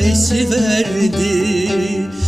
esiverdi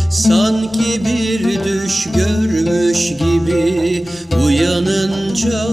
Sanki bir düş görmüş gibi Uyanınca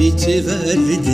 bitiverdi.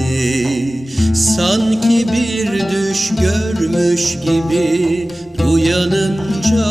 Sanki bir düş görmüş gibi Uyanınca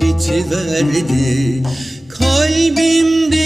bitiverdi. Kalbimdeki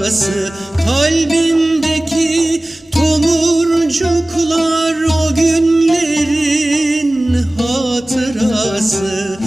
hatırası Kalbimdeki tomurcuklar o günlerin hatırası.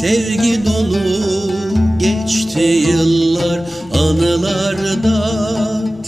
Sevgi dolu geçti yıllar anılarda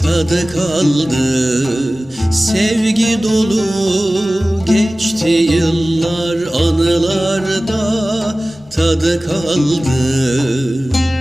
tadı kaldı. Sevgi dolu geçti yıllar anılarda tadı kaldı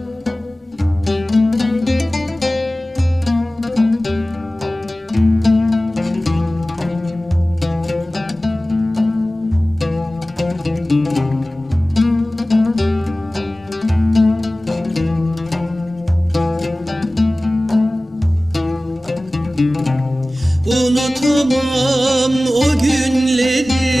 Unutamam o günleri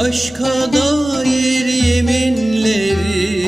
Aşka dair yeminleri.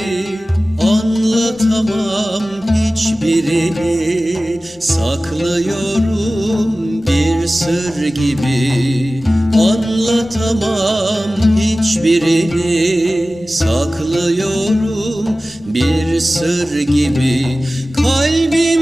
Anlatamam hiçbirini Saklıyorum bir sır gibi. Anlatamam hiçbirini Saklıyorum bir sır gibi. Kalbimdeki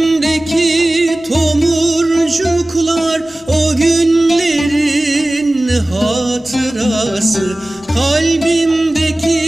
Kalbimdeki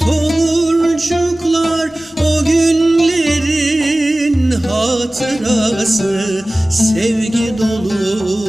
tomurcuklar o günlerin hatırası. Sevgi dolu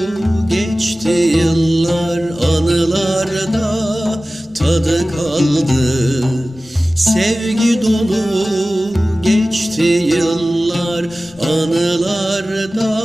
geçti yıllar anılarda tadı kaldı. Sevgi dolu geçti yıllar anılarda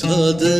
tadı